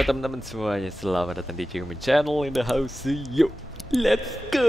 Halo teman-teman semuanya, selamat datang di Cingmin Channel in the house. Yuk, let's go.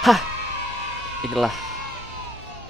Hah, inilah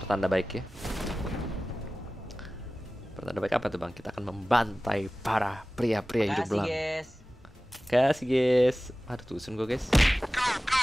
pertanda baik ya. Pertanda baik apa tuh bang? Kita akan membantai para pria-pria hidup belang. guys. Kasih guys. Aduh tusun gue guys.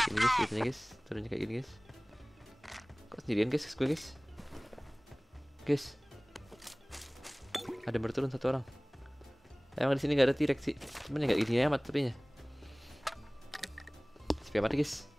Ini guys, ceritanya guys. Turunnya kayak gini guys. Kok sendirian guys, gue guys. Guys. Ada yang berturun satu orang. Emang di sini nggak ada T-Rex sih. Cuman ya nggak gini amat tapi nya. Sepi amat guys.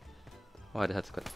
Oh ada satu squad.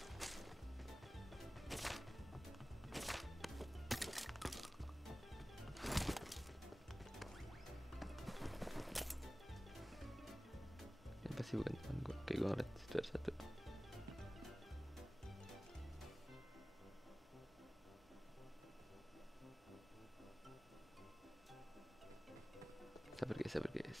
Sabar guys, sabar guys.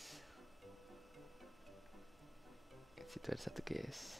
Situ ada satu guys.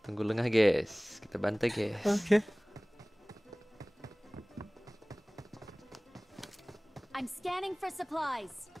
Tunggu lengah guys. Kita bantai guys. Oke. I'm scanning for supplies.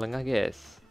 Lengah guys.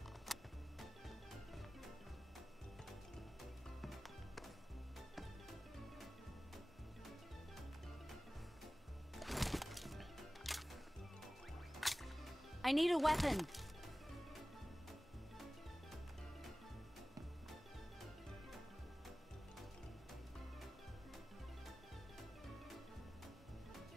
I need a weapon.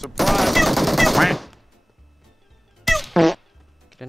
Kirain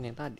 yang tadi.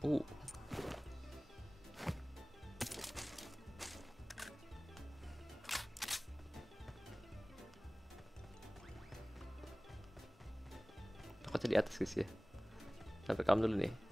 Uh. Takutnya di atas guys ya. Sampai kamu dulu nih.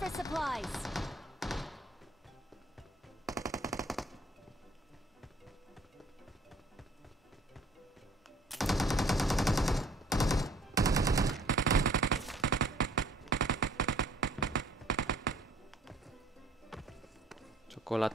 For supplies.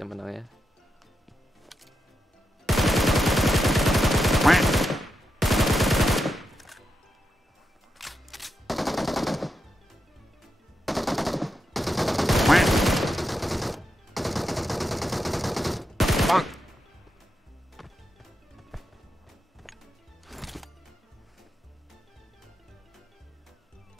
Yang menang ya.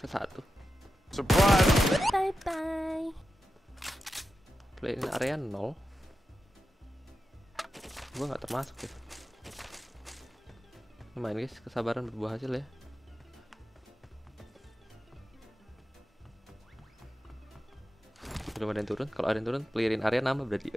Kok bisa satu? Bye bye. Play in area 0 Gua nggak termasuk ya. Lumayan guys, kesabaran berbuah hasil ya. Belum ada yang turun, kalau ada yang turun player in area nambah berarti.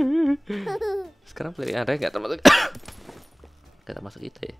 Sekarang player in area nggak termasuk. Nggak termasuk kita ya.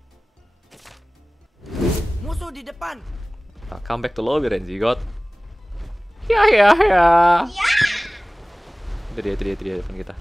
Musuh di depan. Ah, Come back to lobby Renzi. God Ya ya ya Itu dia, itu dia, itu dia depan kita.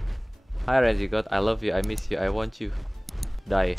Hi Renzi. God, I love you, I miss you, I want you. Die.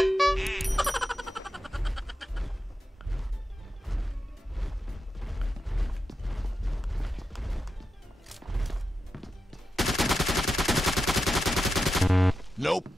Nope.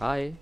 Hi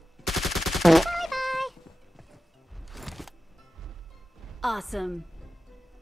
Awesome.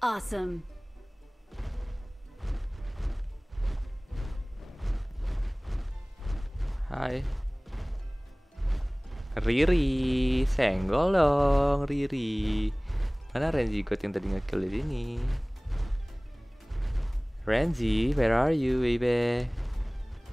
Awesome. Hai. Riri, senggol dong, Riri. Mana Renzi God yang tadi ngekill di sini? Renzi, where are you, baby?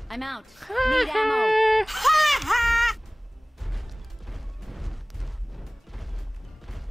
I'm out. Need ammo.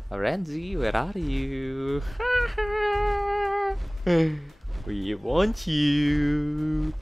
Renzi, where are you? we want you.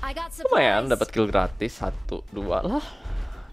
I got Lumayan dapat kill gratis satu dua lah.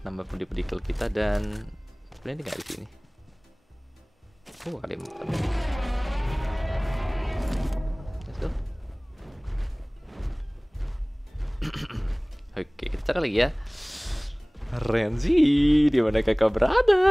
Nambah pedi-pedi kill kita dan sebenarnya nggak di sini. Oh kali empat. Oke, kita cari lagi ya. Renzi, di mana kakak berada?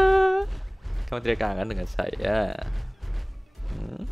Kamu tidak kangen dengan saya? Hmm?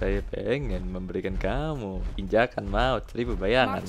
Saya pengen memberikan kamu injakan maut seribu bayangan.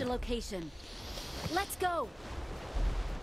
Let's go.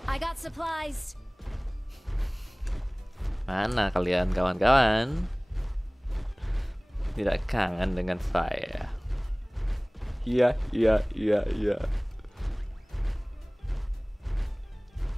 I got supplies. Mana kalian kawan-kawan? Tidak kangen dengan saya? Iya, iya, iya, iya.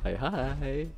Hai, hai.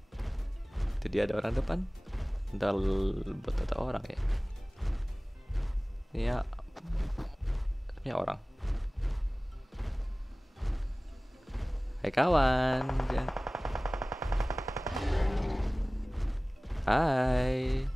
Itu dia ada orang depan. Entar buat ada orang ya. Ini ya. Ini orang. Hai kawan. Ya. Hai.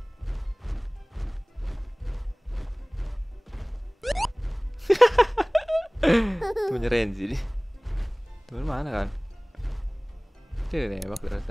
Temennya Renzi nih. Temen mana kan? Dia nembak terus.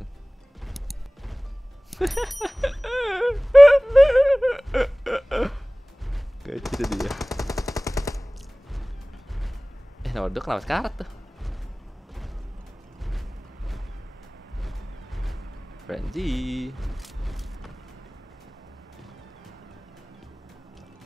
Gak itu dia. Eh nomor dua kenapa sekarat tuh? Renzi.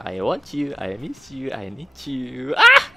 I want you, I miss you, I need you. Ah!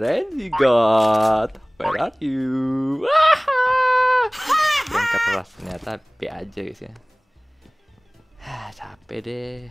Renzi God, where are you? Yang keras ternyata B aja guys ya. Ah, capek deh.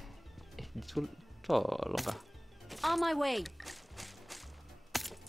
Eh, disul colong kah? On my way.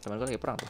Temen gue lagi perang tuh.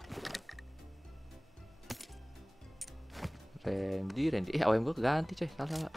Randy, Randy. Eh, AWM gue keganti coy. Salah, salah.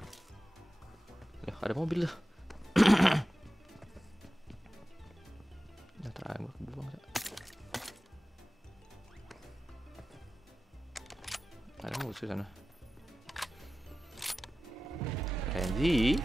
Loh, ada mobil loh. Musuh sana. Renzi,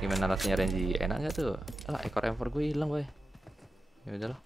gimana rasanya Renzi? Enak gak tuh? Alah, ekor M4 gue hilang boy. Ya udah lah.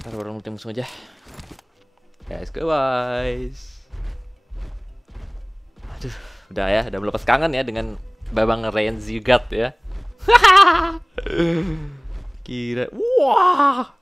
Ntar baru ulti musuh aja. Guys, go guys. Aduh, udah ya, udah melepas kangen ya dengan Babang Renzi God ya. Kira, wah,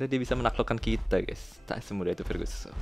dikira dia bisa menaklukkan kita guys. Tak semudah itu Fergus.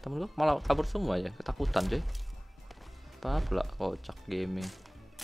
Temen gue malah kabur semua ya, ketakutan coy. Apa pula kocak gaming.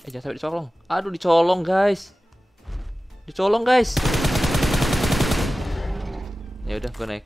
Eh jangan sampai dicolong. Aduh dicolong guys. Dicolong guys. Ya udah gue naik.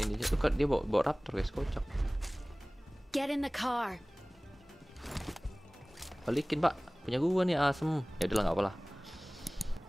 Ini aja tuh kan dia bawa, bawa raptor guys, kocak. Get in the car. Balikin pak, punya gua nih asem. Ya udahlah nggak apa-lah.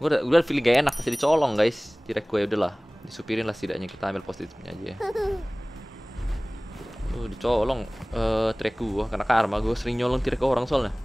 Gua udah, udah feeling gak enak pasti dicolong guys. Direk gue ya udahlah, disupirin lah setidaknya kita ambil positifnya aja ya. Uh, dicolong eh trek gua karena karma gua sering nyolong trek orang soalnya.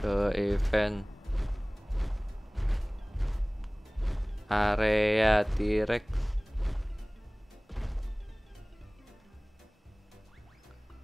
Ke event area T-Rex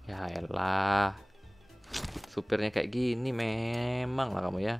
Ya elah. Supirnya kayak gini memang lah kamu ya.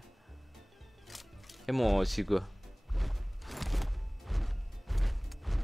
Emosi gua.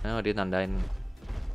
Nah dia nandain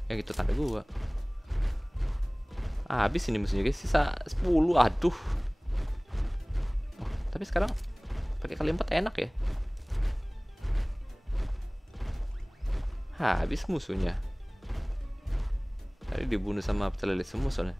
Ya gitu tanda gua. Habis ini musuhnya guys. Sisa 10 aduh. Oh, tapi sekarang pakai kali empat enak ya. Habis musuhnya tadi dibunuh sama pecel lele semua soalnya.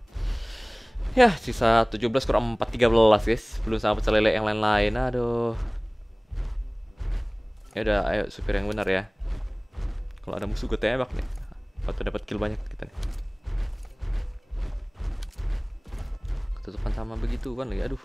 Ya sisa 17 kurang 4 13 guys. Belum sama pecel lele yang lain-lain aduh. Ya udah ayo supir yang benar ya. Kalau ada musuh gue tembak nih. Atau dapat kill banyak kita nih. Ketutupan sama begitu kan lagi aduh.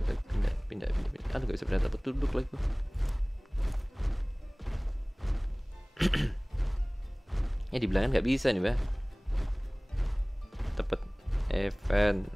Gak pindah pindah pindah pindah. Aduh gak bisa pindah dapat duduk lagi gua. ya di belakang nggak bisa nih bah dapat event.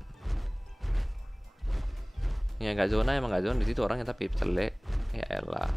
Ya nggak zona emang nggak zona. Di situ orangnya tapi celek ya elah.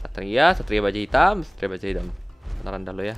Satria satria baju hitam. Satria baju hitam. Beneran dah lo ya.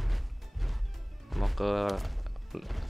Mau ke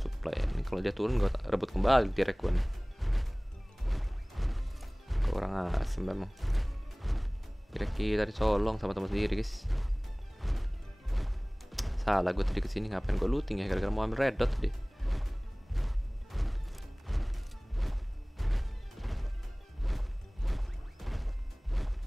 supply. Ini kalau dia turun gue rebut kembali direct gue nih ke orang asem memang. Kira kita dicolong sama teman sendiri guys salah gue tadi ke sini ngapain gue looting ya? Gara-gara mau ambil red dot tadi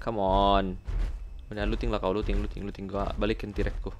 come on. Udah looting lah kau looting looting looting. Gua balikin tirekku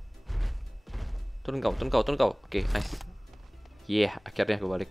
turun kau turun kau turun kau. Oke nice. Yeah akhirnya gue balik.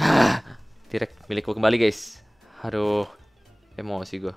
Tirek milikku kembali guys. Aduh emosi gue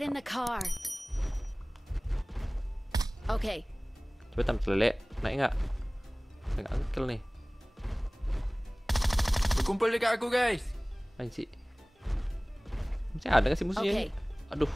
Get in the car. Okay, coba tampil lele. Naik nggak? Nggak kill nih. Berkumpul dekat aku guys. Sih? Masih ada nggak sih musuhnya okay. aduh.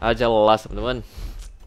Ah jelas teman-teman.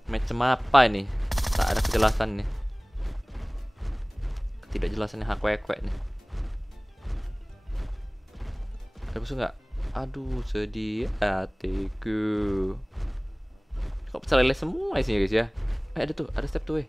Macam apa ini? Tak ada kejelasan nih. Ketidakjelasannya hak kwek nih. Ada musuh nggak aduh sedih hatiku. Kok pecah lele semua isinya guys ya? Eh ada tuh ada step tuh eh.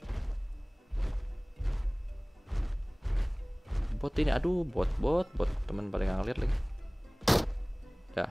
Bot ini aduh bot bot bot. Teman paling nggak ngeliat lagi. Dah.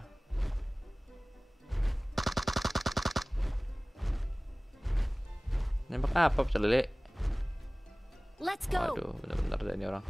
Nembak apa pecah lele? Let's go. waduh bener-bener ada ini orang.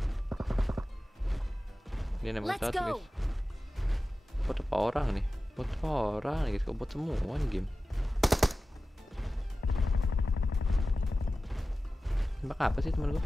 Dia nembak satu guys bot apa orang nih bot apa orang nih guys kok bot semua nih game nembak apa sih temen gua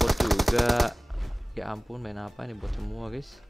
bot juga ya ampun main apa nih bot semua guys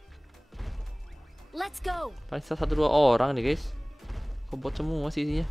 Let's go. paling satu dua orang nih guys kok bot semua sih isinya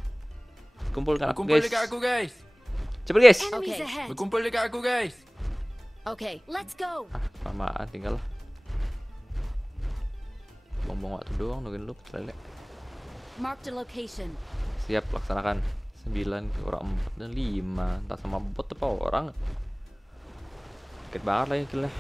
kumpulkan aku guys dekat aku guys. cepet guys Okay. ahead. Berkumpul dekat aku guys. Okay, let's go. ah kelamaan tinggal lah buang-buang waktu doang nungguin lu pecah lele. Mark the location. Siap laksanakan. 9 kurang 4 dan 5 Entah sama bot apa orang. Dikit banget lagi killnya.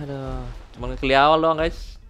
Aduh Cuma nge awal doang guys.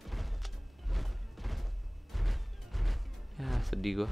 Ya sedih gua.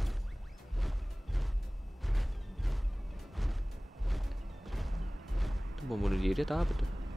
Itu bom bunuh diri atau apa tuh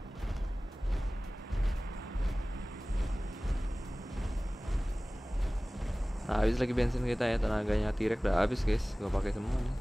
habis lagi bensin kita ya, tenaganya tirek udah habis guys, gua pakai semua nih.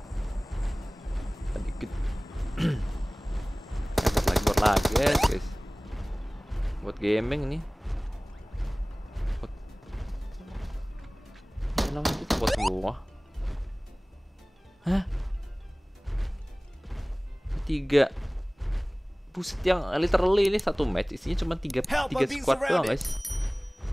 Sedikit. ya, buat lagi buat lagi guys, guys. Buat gaming nih. Buat Ya, lawan itu buat semua. Hah? Tiga Buset yang literally ini satu match isinya cuma tiga, tiga squad doang guys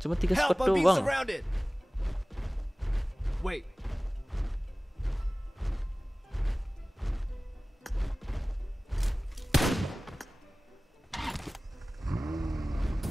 Cuma tiga squad doang. Wait.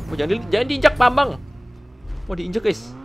Oh, jangan, di, jangan diinjak Bambang. Mau diinjak, guys.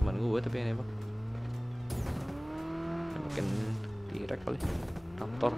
Teman gue tapi yang nembak. Nembakin direk kali. Raptor.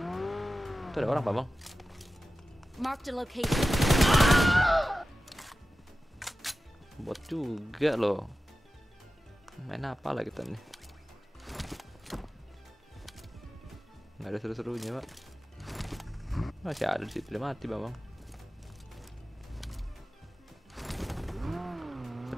Itu ada orang, Bambang. Mark the location. Bot juga loh. Main apa lah kita nih? Nggak ada seru-serunya, Pak. Masih ada di situ, mati, Bambang.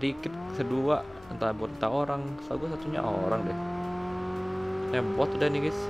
sedikit kedua entah buat entah orang setahu gue satunya orang deh eh bot udah nih guys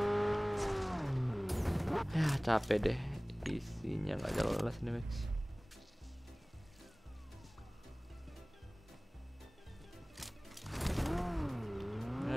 ya capek deh isinya nggak jelas nih guys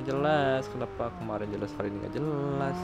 nggak jelas kenapa kemarin jelas hari ini nggak jelas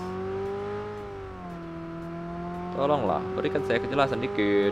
tolonglah berikan saya kejelasan dikit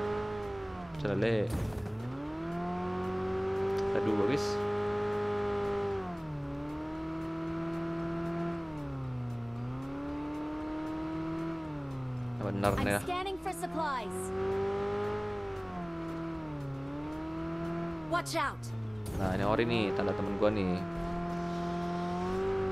dua guys. Ah, Benar nih ya. Watch out. Nah ini ori nih, tanda temen gua nih.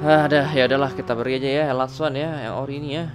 Ah, dah ya udahlah kita beri aja ya last one ya yang ori ini ya.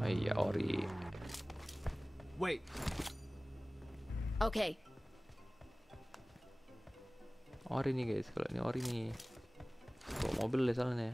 Oh iya ori. Wait. Okay. Ori nih guys, kalau ini ori nih. Bawa mobil deh soalnya.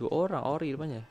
Dua orang ori depannya.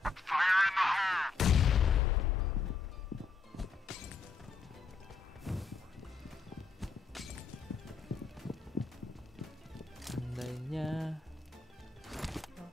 Andainya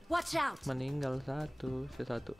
Watch out. meninggal satu, si satu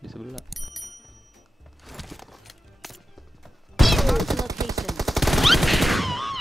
di sebelah.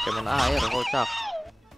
Kayak air kocak.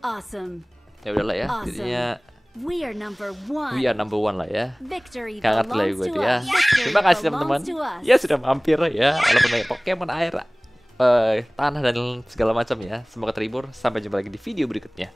Awesome. Ya udahlah ya, Awesome. jadinya We are number one. we are number one lah ya. Victory lah belongs gue to tuh ya. Terima kasih teman-teman. Ya sudah mampir ya, walaupun banyak Pokemon air, eh, tanah dan segala macam ya. Semoga terhibur. Sampai jumpa lagi di video berikutnya.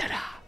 Dadah.